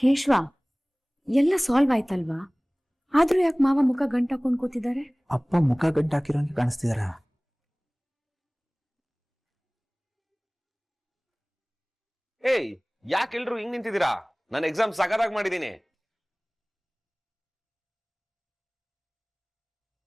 ಕೇಶವ ಎಲ್ಲ ಸಾಲ್ವ್ ಆಯ್ತಲ್ವಾ? ಆದ್ರೂ ಯಾಕೆ ಮಾವ ಮುಖ ಗಂಟಾಕೊಂಡು ಕೂತಿದ್ದಾರೆ? ಅಪ್ಪ ಮುಖ ಗಂಟಾಕಿರೋಂಗೆ ಕಾಣಿಸ್ತಿದಾರ? ಏಯ್ ಯಾಕೆ ಎಲ್ರು ಹಿಂಗ್ ನಿಂತಿದ್ದೀರಾ? ನಾನು ಎಕ್ಸಾಮ್ ಸಗದಾಗ್ ಮಾಡಿದ್ದೀನಿ.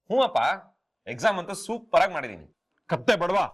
ಹ್ಞೂ ಅಪ್ಪ ಎಕ್ಸಾಮ್ ಅಂತ ಸೂಪರ್ ಆಗಿ ಮಾಡಿದ್ದೀನಿ ಕತ್ತೆ ಬಡವಾ.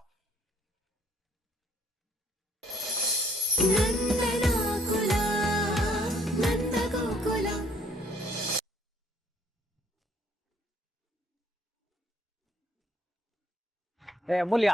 ಏ ಅಮೂಲ್ಯ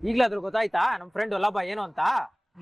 ಈಗ್ಲಾದ್ರೂ ಗೊತ್ತಾಯ್ತಾ? ನಮ್ ಫ್ರೆಂಡ್ ವಲ್ಲಭ ಏನು ಅಂತ?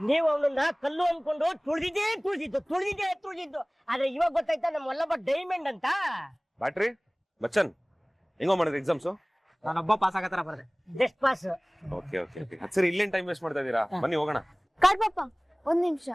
ನೀವು ಅವನನ್ನ ಕಲ್ಲು ಅನ್ಕೊಂಡು ತುಳಿದಿದ್ದೇ ತುಳಿದಿದ್ದು ತುಳಿದಿದ್ದೇ ತುಳಿದಿದ್ದು. ಆದ್ರೆ ಇವಾಗ ಗೊತ್ತಾಯ್ತಾ ನಮ್ಮ ಒಲ್ಲಬ್ಬ ಡೈಮಂಡ್ ಅಂತ? ಬ್ಯಾಟ್ರಿ ಬಚ್ಚನ್ ಹೆಂಗೋ ಎಕ್ಸಾಮ್ಸ್ ನಾನು ನಾನೊಬ್ಬ ಪಾಸ್ ಆಗತ್ತಾರ ತರ ಬರ್ದೆ. Just pass okay okay okay ಸರಿ ಇಲ್ಲೇನ್ ಟೈಮ್ ವೇಸ್ಟ್ ಮಾಡ್ತಾ ಇದೀರಾ ಬನ್ನಿ ಹೋಗೋಣ. ಕಾಡ್ಬಪ್ಪ ಒಂದ್ ನಿಮಿಷ.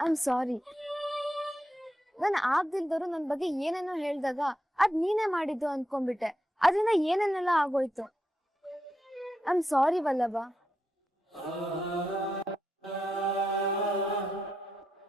ಐ ಆಮ್ ಸಾರಿ ನಾನು ಆಗ್ದಿಲ್ದವ್ರು ನನ್ ಬಗ್ಗೆ ಏನೇನೋ ಹೇಳ್ದಾಗ ಅದ್ ನೀನೇ ಮಾಡಿದ್ದು ಅನ್ಕೊಂಡ್ಬಿಟ್ಟೆ ಅದರಿಂದ ಏನೇನೆಲ್ಲ ಆಗೋಯ್ತು? ಐ ಆಮ್ ಸಾರಿ ವಲ್ಲಭ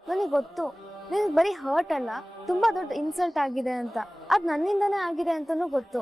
ನನಗೆ ಗೊತ್ತು. ನಿನಗೆ ಬರೀ ಹರ್ಟ್ ಅಲ್ಲ, ತುಂಬಾ ದೊಡ್ಡ ಇನ್ಸಲ್ಟ್ ಆಗಿದೆ ಅಂತ. ಅದು ನನ್ನಿಂದನೇ ಆಗಿದೆ ಅಂತಾನೂ ಗೊತ್ತು.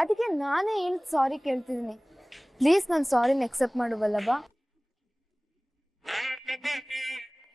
ಅದಕ್ಕೆ ನಾನೇ ಹೇಳ್ ಸಾರಿ ಕೇಳ್ತಿದ್ದೀನಿ. ಪ್ಲೀಸ್ ನಾನು ಸಾರಿನ ಎಕ್ಸೆಪ್ಟ್ ಮಾಡು ವಲ್ಲಭ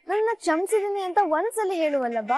ನನ್ನ ಕ್ಷಮಿಸಿದೀನಿ ಅಂತ ಒಂದ್ಸಲ ಹೇಳು ವಲ್ಲಭ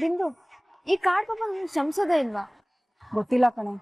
ಬಿಂದು ಈ ಕಾಡ್ ಪಾಪ ನನ್ ಕ್ಷಮಿಸೋದೇ ಇಲ್ವಾ? ಗೊತ್ತಿಲ್ಲ ಕಣೆ.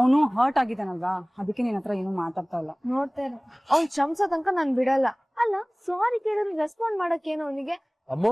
ಅವನು ಹರ್ಟ್ ಆಗಿದ್ದಾನಲ್ವಾ? ಅದಕ್ಕೆ ನಿನ್ನ ಹತ್ರ ಏನು ಮಾತಾಡ್ತಾ ಇಲ್ಲ. ನೋಡ್ತಾ ಇರ. ಅವ್ನ್ ಕ್ಷಮಿಸೋ ತನಕ ನಾನ್ ಬಿಡಲ್ಲ. ಅಲ್ಲ ಸಾರಿ ಕೇಳಿದ್ರೆ ರೆಸ್ಪಾಂಡ್ ಮಾಡಕ್ಕೇನು ಅವನಿಗೆ? ಅಮ್ಮ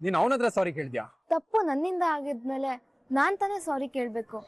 ನೀನ್ ಅವನ ಹತ್ರ ಸಾರಿ ಕೇಳಿದ್ಯಾ? ತಪ್ಪು ನನ್ನಿಂದ ಆಗಿದ್ಮೇಲೆ ನಾನ್ ತಾನೇ ಸಾರಿ ಕೇಳ್ಬೇಕು.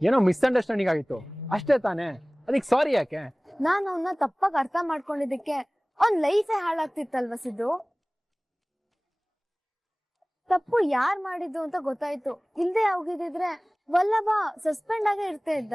ಏನೋ ಮಿಸ್ಅಂಡರ್ಸ್ಟ್ಯಾಂಡಿಂಗ್ ಆಗಿತ್ತು. ಅಷ್ಟೇ ತಾನೇ? ಅದಕ್ಕೆ ಸಾರಿ ಯಾಕೆ? ನಾನ್ ಅವನ್ನ ತಪ್ಪಾಗಿ ಅರ್ಥ ಮಾಡ್ಕೊಂಡಿದ್ದಕ್ಕೆ ಅವ್ನ್ ಲೈಫೇ ಹಾಳಾಗ್ತಿತ್ತಲ್ವ ಸಿದ್ದು? ತಪ್ಪು ಯಾರ್ ಮಾಡಿದ್ದು ಅಂತ ಗೊತ್ತಾಯ್ತು. ಹಿಂದೆ ಹೋಗಿದ್ರೆ ವಲ್ಲಭ ಸಸ್ಪೆಂಡ್ ಆಗೇ ಇರ್ತಾ ಇದ್ದ.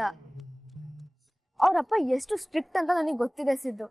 ಅವ್ರಪ್ಪ ಎಷ್ಟು ಸ್ಟ್ರಿಕ್ಟ್ ಅಂತ ನನಗೆ ಗೊತ್ತಿದೆ ಸಿದ್ದು.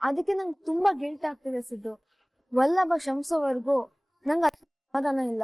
ಅದಕ್ಕೆ ನಂಗೆ ತುಂಬಾ ಗಿಲ್ಟ್ ಆಗ್ತಿದೆ ಸಿದ್ದು. ವಲ್ಲಭ ಕ್ಷಮಿಸೋವರೆಗೂ ನಂಗೆ ಸಮಾಧಾನ ಇಲ್ಲ.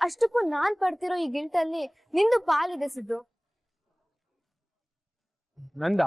ಅಷ್ಟಕ್ಕೂ ನಾನ್ ಪಡ್ತಿರೋ ಈ ಗಿಲ್ಟ್ ಅಲ್ಲಿ ನಿಂದು ಪಾಲಿದೆ ಸಿದ್ದು. ನಂದ?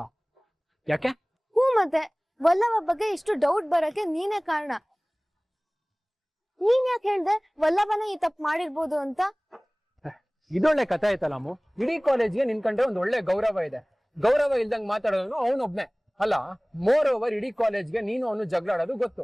ಯಾಕೆ? ಹ್ಞೂ ಮತ್ತೆ. ವಲ್ಲಭ ಬಗ್ಗೆ ಇಷ್ಟು ಡೌಟ್ ಬರಕ್ಕೆ ನೀನೇ ಕಾರಣ. ನೀನ್ ಯಾಕೆ ಹೇಳ್ದೆ? ವಲ್ಲಭನ ಈ ತಪ್ಪು ಮಾಡಿರ್ಬೋದು ಅಂತ? ಇದೊಳ್ಳೆ ಕಥೆ ಆಯ್ತಲ್ಲ ಅಮ್ಮು. ಇಡೀ ಕಾಲೇಜ್ಗೆ ನಿನ್ ಕಂಡ್ರೆ ಒಂದ್ ಒಳ್ಳೆ ಗೌರವ ಇದೆ. ಗೌರವ ಇಲ್ದಂಗ್ ಮಾತಾಡೋನು ಅವನೊಬ್ನೇ ಅಲ್ಲ ಮೋರ್ ಓವರ್ ಇಡೀ ಕಾಲೇಜ್ಗೆ ನೀನು ಅವನು ಜಗಳಾಡೋದು ಗೊತ್ತು.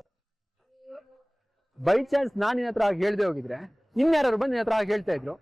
ಬೈ ಚಾನ್ಸ್ ನಾನ್ ನಿನ್ನ ಹತ್ರ ಹಾಗೆ ಹೇಳ್ದೆ ಹೋಗಿದ್ರೆ ಇನ್ಯಾರು ಬಂದು ನಿನ್ನ ಹತ್ರ ಹಾಗೆ ಹೇಳ್ತಾ ಇದ್ರು?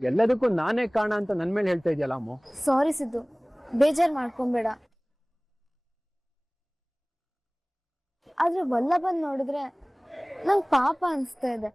ಎಲ್ಲದಕ್ಕೂ ನಾನೇ ಕಾರಣ ಅಂತ ನನ್ ಮೇಲೆ ಹೇಳ್ತಾ ಇದೆಯಲ್ಲ ಅಮ್ಮು? ಸಾರಿ ಸಿದ್ದು. ಬೇಜಾರ್ ಮಾಡ್ಕೊಂಬೇಡ. ಆದ್ರೆ ವಲ್ಲಭನ್ ನೋಡಿದ್ರೆ ನಂಗ್ ಪಾಪ ಅನ್ಸ್ತಾ ಇದೆ.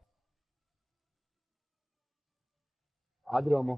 ಆದ್ರೂ ಅಮ್ಮ,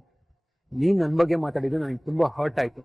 ನೀನ್ ನನ್ ಬಗ್ಗೆ ಮಾತಾಡಿದ್ದು ನನಗೆ ತುಂಬಾ ಹರ್ಟ್ ಆಯ್ತು.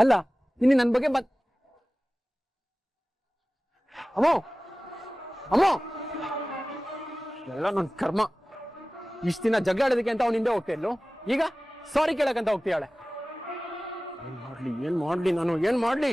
ಅಲ್ಲ ನಿನ್ನೆ ನನ್ ಬಗ್ಗೆ ಮತ್ ಅಮ್ಮ ಅಮ್ಮ! ಎಲ್ಲ ನನ್ ಕರ್ಮ. ಇಷ್ಟ ದಿನ ಜಗಳಾಡೋದಕ್ಕೆ ಅಂತ ಅವ್ನ ಹಿಂದೆ ಹೋಗ್ತಾ ಇದ್ಲು. ಈಗ ಸಾರಿ ಕೇಳಕ್ಕಂತ ಹೋಗ್ತೀಯಾಳೆ ಏನ್ ಮಾಡ್ಲಿ ಏನ್ ಮಾಡ್ಲಿ ನಾನು, ಏನ್ ಮಾಡ್ಲಿ?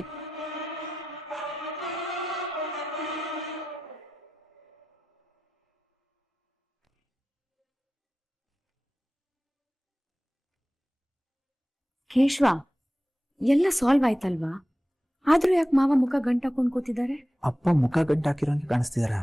ಕೇಶವ ಎಲ್ಲ ಸಾಲ್ವ್ ಆಯ್ತಲ್ವಾ? ಆದ್ರೂ ಯಾಕೆ ಮಾವ ಮುಖ ಗಂಟಾಕೊಂಡು ಕೂತಿದ್ದಾರೆ? ಅಪ್ಪ ಮುಖ ಗಂಟು ಹಾಕಿರೋಂಗೆ ಕಾಣಿಸ್ತಿದಾರ?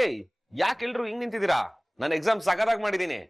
ಏಯ್ ಯಾಕೆ ಎಲ್ರು ಹಿಂಗ್ ನಿಂತಿದ್ದೀರಾ? ನಾನು ಎಕ್ಸಾಮ್ ಸಗದಾಗ್ ಮಾಡಿದ್ದೀನಿ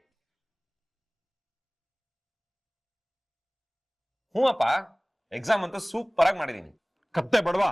ಹ್ಞೂ ಅಪ್ಪ ಎಕ್ಸಾಮ್ ಅಂತ ಸೂಪರ್ ಆಗಿ ಮಾಡಿದ್ದೀನಿ ಕತ್ತೆ ಬಡವಾ.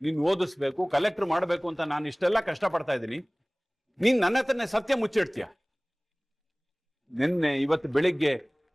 ನೀನ್ ಓದಿಸ್ಬೇಕು ಕಲೆಕ್ಟರ್ ಮಾಡಬೇಕು ಅಂತ ನಾನು ಇಷ್ಟೆಲ್ಲ ಕಷ್ಟಪಡ್ತಾ ಇದ್ದೀನಿ. ನೀನ್ ನನ್ನ ಹತ್ರನೇ ಸತ್ಯ ಮುಚ್ಚಿಡ್ತೀಯ? ನಿನ್ನೆ ಇವತ್ತು ಬೆಳಿಗ್ಗೆ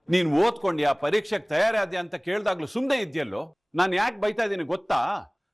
ನೀನ್ ಓದ್ಕೊಂಡ್ಯಾ, ಪರೀಕ್ಷೆಗೆ ತಯಾರಾದ್ಯಾ ಅಂತ ಕೇಳ್ದಾಗ್ಲೂ ಸುಮ್ಮನೆ ಇದೆಯಲ್ಲೋ? ನಾನು ಯಾಕೆ ಬೈತಾ ಇದ್ದೀನಿ ಗೊತ್ತಾ?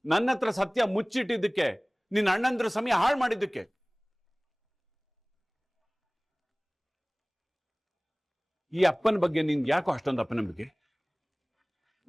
ನನ್ನ ಹತ್ರ ಸತ್ಯ ಮುಚ್ಚಿಟ್ಟಿದ್ದಕ್ಕೆ ನಿನ್ನ ಅಣ್ಣಂದ್ರ ಸಮಯ ಹಾಳು ಮಾಡಿದ್ದಕ್ಕೆ. ಈ ಅಪ್ಪನ ಬಗ್ಗೆ ನಿನ್ಗೆ ಯಾಕೋ ಅಷ್ಟೊಂದು ಅಪನಂಬಿಕೆ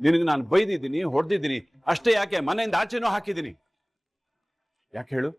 ನಿನಗೆ ನಾನು ಬೈದಿದ್ದೀನಿ, ಹೊಡೆದಿದ್ದೀನಿ. ಅಷ್ಟೇ ಯಾಕೆ? ಮನೆಯಿಂದ ಆಚೆನೂ ಹಾಕಿದ್ದೀನಿ. ಯಾಕೆ ಹೇಳು?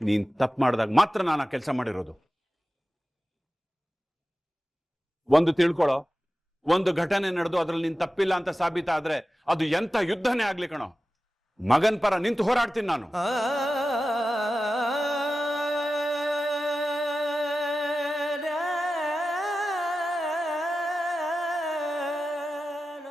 ನೀನ್ ತಪ್ಪು ಮಾಡಿದಾಗ ಮಾತ್ರ ನಾನು ಆ ಕೆಲಸ ಮಾಡಿರೋದು. ಒಂದು ತಿಳ್ಕೊಳ್ಳೋ ಒಂದು ಘಟನೆ ನಡೆದು ಅದ್ರಲ್ಲಿ ನೀನ್ ತಪ್ಪಿಲ್ಲ ಅಂತ ಸಾಬೀತಾದ್ರೆ ಅದು ಎಂತ ಯುದ್ಧನೇ ಆಗ್ಲಿ ಕಣೋ. ಮಗನ್ ಪರ ನಿಂತು ಹೋರಾಡ್ತೀನಿ ನಾನು.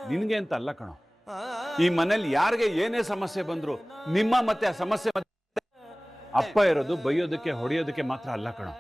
ನಿನ್ಗೆ ಅಂತ ಅಲ್ಲ ಕಣೋ ಈ ಮನೇಲಿ ಯಾರಿಗೆ ಏನೇ ಸಮಸ್ಯೆ ಬಂದ್ರು ನಿಮ್ಮ ಮತ್ತೆ ಆ ಸಮಸ್ಯೆ ಅಪ್ಪ ಇರೋದು ಬೈಯೋದಕ್ಕೆ ಹೊಡೆಯೋದಕ್ಕೆ ಮಾತ್ರ ಅಲ್ಲ ಕಣೋ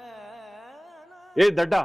ಏ ದಡ್ಡ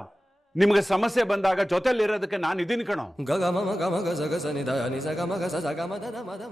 ನಿಮ್ಗೆ ಸಮಸ್ಯೆ ಬಂದಾಗ ಜೊತೆಲಿ ಇರೋದಕ್ಕೆ ನಾನು ಇದೀನಿ ಕಣೋ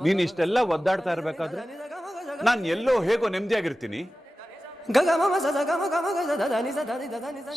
ನೀನ್ ಇಷ್ಟೆಲ್ಲ ಒದ್ದಾಡ್ತಾ ಇರ್ಬೇಕಾದ್ರೆ ನಾನು ಎಲ್ಲೋ ಹೇಗೋ ನೆಮ್ಮದಿಯಾಗಿರ್ತೀನಿ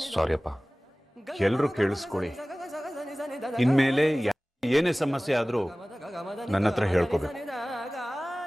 ಸಾರಿಯಪ್ಪ ಎಲ್ರು ಕೇಳಿಸ್ಕೊಳ್ಳಿ ಇನ್ಮೇಲೆ ಏನೇ ಸಮಸ್ಯೆ ಆದ್ರೂ ನನ್ನ ಹತ್ರ ಹೇಳ್ಕೋಬೇಕು.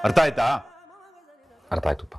ಅರ್ಥ ಆಯ್ತಾ? ಅರ್ಥ ಆಯ್ತುಪ್ಪ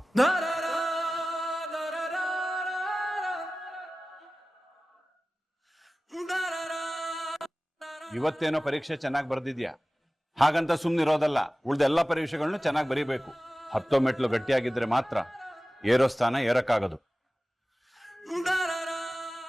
ಇವತ್ತೇನೋ ಪರೀಕ್ಷೆ ಚೆನ್ನಾಗಿ ಬರ್ದಿದ್ಯಾ? ಹಾಗಂತ ಸುಮ್ಮನಿರೋದಲ್ಲ ಉಳ್ದೆಲ್ಲ ಪರೀಕ್ಷೆಗಳನ್ನು ಚೆನ್ನಾಗಿ ಬರೀಬೇಕು. ಹತ್ತೋ ಮೆಟ್ಲು ಗಟ್ಟಿಯಾಗಿದ್ರೆ ಮಾತ್ರ ಏರೋ ಸ್ಥಾನ ಏರಕ್ಕಾಗದು.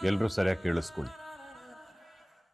ಎಲ್ಲರೂ ಸರಿಯಾಗಿ ಕೇಳಿಸ್ಕೊಳ್ಳಿ.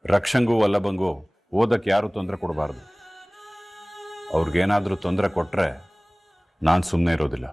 ರಕ್ಷಂಗೂ, ವಲ್ಲಭಂಗೂ ಓದಕ್ಕೆ ಯಾರು ತೊಂದರೆ ಕೊಡಬಾರ್ದು. ಅವ್ರಿಗೇನಾದರೂ ತೊಂದರೆ ಕೊಟ್ರೆ ನಾನು ಸುಮ್ಮನೆ ಇರೋದಿಲ್ಲ.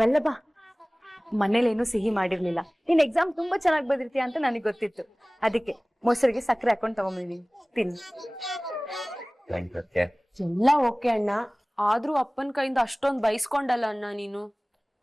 ಬಲ್ಲಬ ಮನೇಲೇನು ಸಿಹಿ ಮಾಡಿರ್ಲಿಲ್ಲ. ನೀನ್ ಎಕ್ಸಾಮ್ ತುಂಬಾ ಚೆನ್ನಾಗಿ ಬದಿರ್ತೀಯ ಅಂತ ನನಗೆ ಗೊತ್ತಿತ್ತು. ಅದಕ್ಕೆ ಮೊಸರಿಗೆ ಸಕ್ಕರೆ ಹಾಕೊಂಡು ತಗೊಂಬಂದಿದ್ದೀನಿ ತಿನ್ನು. ಎಲ್ಲ ಓಕೆ ಅಣ್ಣ. ಆದ್ರೂ ಅಪ್ಪನ ಕೈಯಿಂದ ಅಷ್ಟೊಂದು ಬೈಸ್ಕೊಂಡಲ್ಲ ಅಣ್ಣ ನೀನು?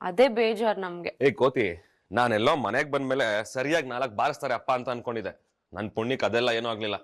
ಅದೇ ಬೇಜಾರ್ ನಮ್ಗೆ. ಏ ಕೋತಿ ನಾನೆಲ್ಲೋ ಮನೆಗೆ ಬಂದ್ಮೇಲೆ ಸರಿಯಾಗಿ ನಾಲ್ಕು ಬಾರಿಸ್ತಾರೆ ಅಪ್ಪ ಅಂತ ಅನ್ಕೊಂಡಿದ್ದೆ. ನನ್ ಪುಣ್ಯಕ್ಕೆ ಅದೆಲ್ಲ ಏನೂ ಆಗ್ಲಿಲ್ಲ.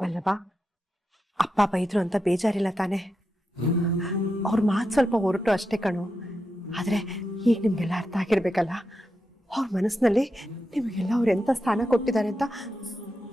ವಲ್ಲಭ ಅಪ್ಪ ಬೈದ್ರು ಅಂತ ಬೇಜಾರಿಲ್ಲ ತಾನೆ? ಅವ್ರ ಮಾತು ಸ್ವಲ್ಪ ಹೊರಟು ಅಷ್ಟೇ ಕಣು. ಆದ್ರೆ ಈಗ ನಿಮ್ಗೆಲ್ಲ ಅರ್ಥ ಆಗಿರ್ಬೇಕಲ್ಲ? ಅವ್ರ ಮನಸ್ಸಿನಲ್ಲಿ ನಿಮಗೆಲ್ಲ ಅವ್ರು ಎಂತ ಸ್ಥಾನ ಕೊಟ್ಟಿದ್ದಾರೆ ಅಂತ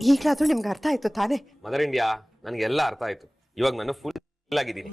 ಈಗ್ಲಾದ್ರೂ ನಿಮ್ಗೆ ಅರ್ಥ ಆಯ್ತು ತಾನೇ? ಮದರ್ ಇಂಡಿಯಾ ನನಗೆಲ್ಲ ಅರ್ಥ ಆಯ್ತು. ಇವಾಗ ನಾನು ಫುಲ್ ಆಗಿದ್ದೀನಿ.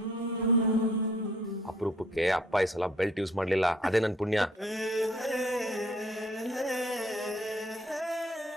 ಅಪರೂಪಕ್ಕೆ ಅಪ್ಪ ಈ ಸಲ ಬೆಲ್ಟ್ ಯೂಸ್ ಮಾಡ್ಲಿಲ್ಲ. ಅದೇ ನನ್ ಪುಣ್ಯ.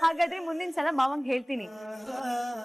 ಹಾಗಾದ್ರೆ ಮುಂದಿನ ಸಲ ಮಾವಂಗ್ ಹೇಳ್ತೀನಿ.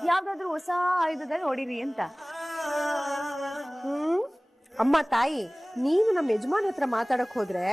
ಯಾವ್ದಾದ್ರು ಹೊಸ ಆಯುಧದಲ್ಲಿ ಹೊಡಿರಿ ಅಂತ. ಹ್ಮ್? ಅಮ್ಮ ತಾಯಿ ನೀನು ನಮ್ಮ ಯಜಮಾನ್ ಹತ್ರ ಮಾತಾಡಕ್ ಹೋದ್ರೆ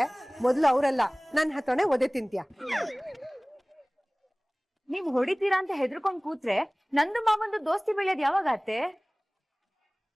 ಮೊದ್ಲು ಅವರಲ್ಲ ನನ್ನ ಹತ್ರನೇ ಒದೆ ತಿಂತ್ಯ? ನೀವು ಹೊಡಿತೀರಾ ಅಂತ ಹೆದರ್ಕೊಂಡ್ ಕೂತ್ರೆ ನಂದು ಮಾವಂದು ದೋಸ್ತಿ ಬೆಳೆಯೋದ್ ಯಾವಾಗ ಆತೆ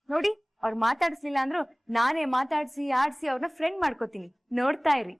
ನೋಡಿ. ಅವ್ರು ಮಾತಾಡಿಸ್ಲಿಲ್ಲ ಅಂದ್ರು, ನಾನೇ ಮಾತಾಡ್ಸಿ, ಆಡ್ಸಿ ಅವ್ರನ್ನ ಫ್ರೆಂಡ್ ಮಾಡ್ಕೋತೀನಿ. ನೋಡ್ತಾ ಇರಿ.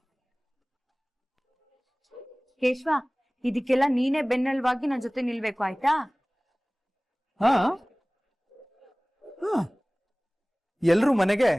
ಕೇಶ್ವ, ಇದಕ್ಕೆಲ್ಲ ನೀನೇ ಬೆನ್ನಲ್ವಾಗಿ ನನ್ ಜೊತೆ ನಿಲ್ಬೇಕು, ಆಯ್ತಾ? ಹಾ? ಎಲ್ರೂ ಮನೆಗೆ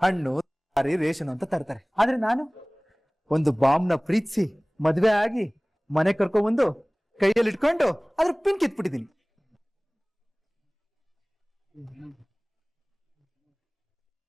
ಹಣ್ಣು, ತರಕಾರಿ, ರೇಷನ್ ಅಂತ ತರ್ತಾರೆ. ಆದ್ರೆ ನಾನು ಒಂದು ಬಾಂಬ್ನ ಪ್ರೀತಿಸಿ ಮದ್ವೆ ಆಗಿ ಮನೆ ಕರ್ಕೊಂಡ್ಬಂದು ಕೈಯಲ್ಲಿ ಇಟ್ಕೊಂಡು ಅದ್ರ ಪಿನ್ ಕಿತ್ಬಿಟ್ಟಿದ್ದೀನಿ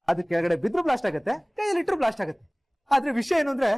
ಅದು ಕೆಳಗಡೆ ಬಿದ್ರು ಬ್ಲಾಸ್ಟ್ ಆಗುತ್ತೆ ಕೈಯಲ್ಲಿ ಇಟ್ಟರು ಬ್ಲಾಸ್ಟ್ ಆಗುತ್ತೆ. ಆದ್ರೆ ವಿಷಯ ಏನು ಅಂದ್ರೆ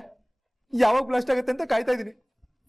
ಯಾವಾಗ ಬ್ಲಾಸ್ಟ್ ಆಗುತ್ತೆ ಅಂತ ಕಾಯ್ತಾ ಇದ್ದೀನಿ.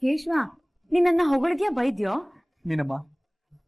ಕೇಶ್ವ ನಿನ್ನ ಹೊಗಳಿದ್ಯಾ ಬೈದ್ಯೋ? ನೀನಮ್ಮ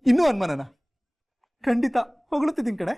ಇನ್ನೂ ಅನ್ಮಾನನ? ಖಂಡಿತ ಹೊಗಳುತ್ತಿದ್ದೀನಿ ಕಡೆ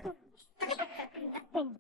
ಅಮ್ಮ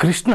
ಕೃಷ್ಣ.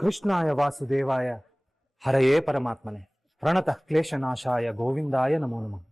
ಕೃಷ್ಣಾಯ ವಾಸುದೇವಾಯ ಹರಯೇ ಪರಮಾತ್ಮನೆ. ಪ್ರಣತ ಕ್ಲೇಶನಾಶಾಯ ಗೋವಿಂದಾಯ ನಮೋ ನಮಃ.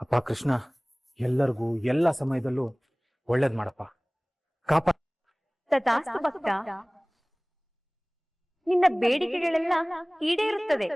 ಅಪ್ಪ ಕೃಷ್ಣ ಎಲ್ಲರಿಗೂ ಎಲ್ಲ ಸಮಯದಲ್ಲೂ ಒಳ್ಳೇದ್ ಮಾಡಪ್ಪ. ಕಾಪ ತಥಾಸ್ತು ಭಕ್ತ ನಿನ್ನ ಬೇಡಿಕೆಗಳೆಲ್ಲ ಈಡೇರುತ್ತದೆ.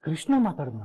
ಕೃಷ್ಣ ಮಾತಾಡಿದ್ನ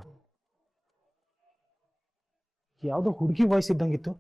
ಯಾವ್ದೋ ಹುಡುಗಿ ವಾಯ್ಸ್ ಇದ್ದಂಗಿತ್ತು.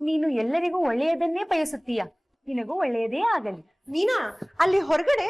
ನೀನು ಎಲ್ಲರಿಗೂ ಒಳ್ಳೆಯದನ್ನೇ ಬಯಸುತ್ತೀಯ? ನಿನಗೂ ಒಳ್ಳೆಯದೇ ಆಗಲಿ. ನೀನಾ, ಅಲ್ಲಿ ಹೊರಗಡೆ?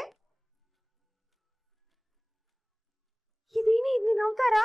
ಇದೇನೇ ಇದು ನಿನ್ ಅವತಾರ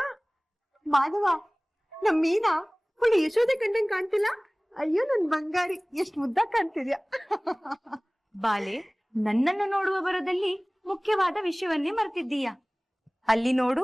ಮಾಧವ ನಮ್ ಮೀನಾ? ಫುಲ್ ಯಶೋದೆ ಕಂಡಂಗ್ ಕಾಣ್ತಿಲ್ಲ? ಅಯ್ಯೋ ನನ್ ಬಂಗಾರಿ ಎಷ್ಟ್ ಮುದ್ದ ಕಾಣ್ತಿದ್ಯಾ? ಬಾಲೆ ನನ್ನನ್ನು ನೋಡುವ ಬರದಲ್ಲಿ ಮುಖ್ಯವಾದ ವಿಷಯವನ್ನೇ ಮರ್ತಿದ್ದೀಯ? ಅಲ್ಲಿ ನೋಡು.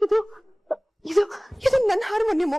ಇದು ಇದು ಇದು ನನ್ನ ಹಾರ್ಮೋನಿಯಮು.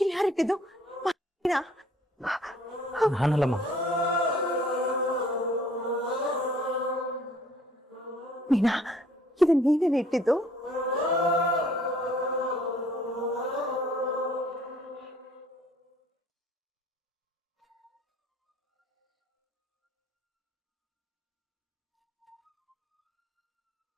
ಇಲ್ಲಿ ಯಾರಿಟ್ಟಿದ್ದು ಮೀನಾ? ನಾನಲ್ಲಮ್ಮ ಮೀನಾ ಇದನ್ನ ನೀನೇನೆ ಇಟ್ಟಿದ್ದು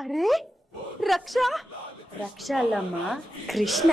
ಅರೆ ರಕ್ಷಾ? ರಕ್ಷಾ ಅಲ್ಲಮ್ಮ ಕೃಷ್ಣ.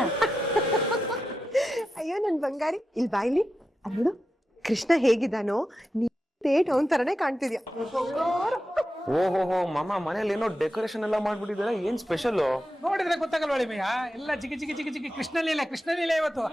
ಅಯ್ಯೋ ನನ್ ಬಂಗಾರಿ ಇಲ್ಲಿ. ಬಾಯ್ಲಿ ಅಲ್ಲೋ ನೋಡು ಕೃಷ್ಣ ಹೇಗಿದ್ದಾನೋ ನೀ ತೇಟ್ ಅವನ್ ತರನೇ ಕಾಣ್ತಿದ್ಯಾ. ಓಹೋ ಮಾಮ ಮನೇಲಿ ಏನೋ ಡೆಕೋರೇಷನ್ ಎಲ್ಲ ಮಾಡ್ಬಿಟ್ಟಿದ್ದಾರೆ? ಏನ್ ಸ್ಪೆಷಲ್ ನೋಡಿದ್ರೆ ಗೊತ್ತಾಗಲ್ವ ಮಯ್ಯ ಎಲ್ಲ ಜಿಗಿ ಜಿಗಿ ಜಿಗಿ ಜಿಗಿ ಕೃಷ್ಣ ಲೀಲೆ ಕೃಷ್ಣಲೀಲೆ ಕೃಷ್ಣಲೀಲೆ ಇವತ್ತು.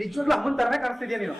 ನಿಜವಾಗ್ಲೂ ಅಮ್ಮನ್ ತರನೇ ಕಾಣಿಸ್ತಿದ್ಯಾ ನೀನು?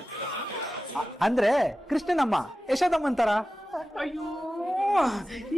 ಅಂದ್ರೆ ಕೃಷ್ಣನಮ್ಮ ಯಶೋದಮ್ಮನ್ ತರ? ಅಯ್ಯೋ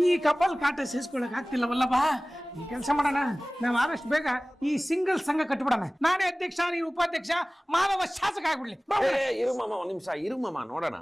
ಈ ಕಪಲ್ ಕಾಟ ಸೇರಿಸ್ಕೊಳಕ್ ಆಗ್ತಿಲ್ಲ ವಲ್ಲಭ. ಈ ಕೆಲಸ ಮಾಡೋಣ. ನಾವು ಆದಷ್ಟು ಬೇಗ ಈ ಸಿಂಗಲ್ ಸಂಘ ಕಟ್ಬಿಡೋಣ. ನಾನೇ ಅಧ್ಯಕ್ಷ ನೀನು ಉಪಾಧ್ಯಕ್ಷ ಮಾನವ ಶಾಸಕ ಆಗ್ಬಿಡ್ಲಿ. ಬಾ. ಇರು ಮಾಮ ಒಂದ್ ನಿಮಿಷ ಇರು ಮಾಮ ನೋಡೋಣ.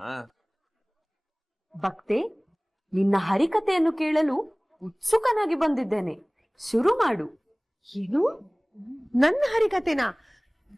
ಭಕ್ತೆ ನಿನ್ನ ಹರಿಕತೆಯನ್ನು ಕೇಳಲು ಉತ್ಸುಕನಾಗಿ ಬಂದಿದ್ದೇನೆ. ಶುರು ಮಾಡು. ಏನು? ನನ್ನ ಹರಿಕತೆನಾ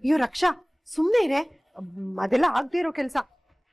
ಅಯ್ಯೋ ರಕ್ಷಾ ಸುಮ್ಮನೆ ಇರೆ. ಅದೆಲ್ಲ ಆಗ್ದೇ ಇರೋ ಕೆಲ್ಸ.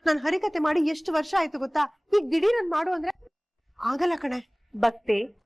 ನಾನ್ ಹರಿಕತೆ ಮಾಡಿ ಎಷ್ಟು ವರ್ಷ ಆಯ್ತು ಗೊತ್ತಾ? ಈಗ ದಿಢೀರ್ ನನ್ ಮಾಡು ಅಂದ್ರೆ ಆಗಲ್ಲ ಕಣೆ. ಭಕ್ತೆ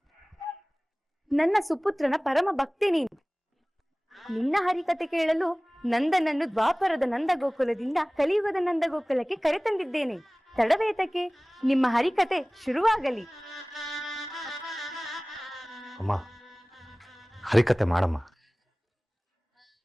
ನನ್ನ ಸುಪುತ್ರನ ಪರಮ ಭಕ್ತಿ ನೀನು. ನಿನ್ನ ಹರಿಕತೆ ಕೇಳಲು ನಂದನನ್ನು ದ್ವಾಪರದ ನಂದ ನಂದಗೋಕುಲದಿಂದ ಕಲಿಯುಗದ ನಂದಗೋಕುಲಕ್ಕೆ ಕರೆತಂದಿದ್ದೇನೆ. ತಡವೇತಕ್ಕೆ ನಿಮ್ಮ ಹರಿಕತೆ ಶುರುವಾಗಲಿ. ಅಮ್ಮ ಹರಿಕತೆ ಮಾಡಮ್ಮ.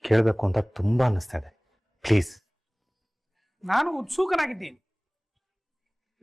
ಕೇಳಬೇಕು ಅಂತ ತುಂಬಾ ಅನ್ನಿಸ್ತಾ ಇದೆ. ಪ್ಲೀಸ್ ನಾನು ಉತ್ಸುಕನಾಗಿದ್ದೀನಿ.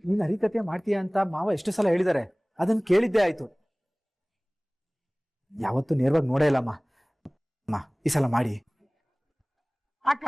ನೀನ್ ಹರಿಕತೆ ಮಾಡ್ತೀಯ ಅಂತ ಮಾವ ಎಷ್ಟು ಸಲ ಹೇಳಿದ್ದಾರೆ ಅದನ್ನ ಕೇಳಿದ್ದೇ ಆಯ್ತು. ಯಾವತ್ತೂ ನೇರವಾಗಿ ನೋಡೇ ಇಲ್ಲಮ್ಮ. ಅಮ್ಮ ಈ ಸಲ ಮಾಡಿ. ಅಕ್ಕ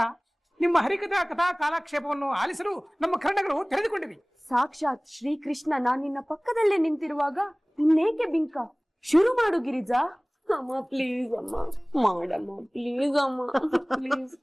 ನಿಮ್ಮ ಹರಿಕಥಾ ಕಥಾ ಕಾಲಕ್ಷೇಪವನ್ನು ಆಲಿಸಲು ನಮ್ಮ ಕರ್ಣಗಳು ತೆರೆದುಕೊಂಡಿವೆ. ಸಾಕ್ಷಾತ್ ಶ್ರೀಕೃಷ್ಣ ನಾನು ನಿನ್ನ ಪಕ್ಕದಲ್ಲೇ ನಿಂತಿರುವಾಗ ಇನ್ನೇಕೆ ಬಿಂಕ? ಶುರು ಮಾಡು ಗಿರಿಜಾ. ಅಮ್ಮ ಪ್ಲೀಸ್ ಅಮ್ಮ. ಮಾಡಮ್ಮ ಪ್ಲೀಸ್ ಅಮ್ಮ. ಪ್ಲೀಸ್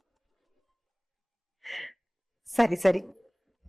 ಸರಿ ಸರಿ.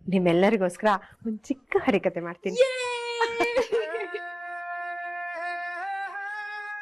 ನಿಮ್ಮೆಲ್ಲರಿಗೋಸ್ಕರ ಒಂದು ಚಿಕ್ಕ ಹರಿಕತೆ ಮಾಡ್ತೀನಿ.